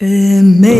Amazing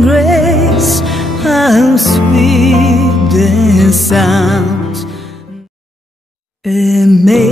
grace, how sweet the sound. Amazing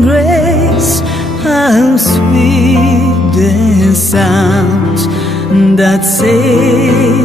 grace, how sweet the sound that saved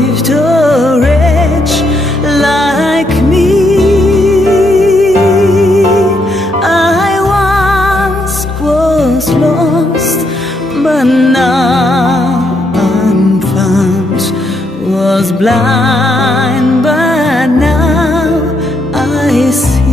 blind, but now I see.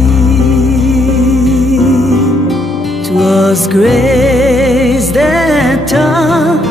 Twas grace that taught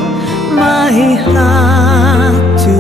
my heart to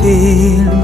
feel,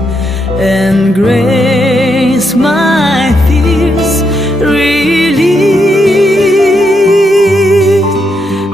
and grace my fears relieved.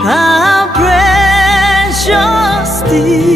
How precious. Thee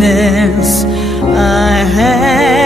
business I had.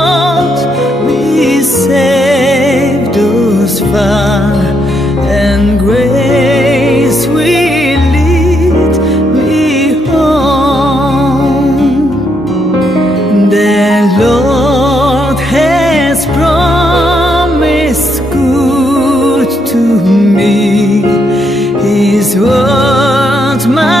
is what my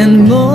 and more.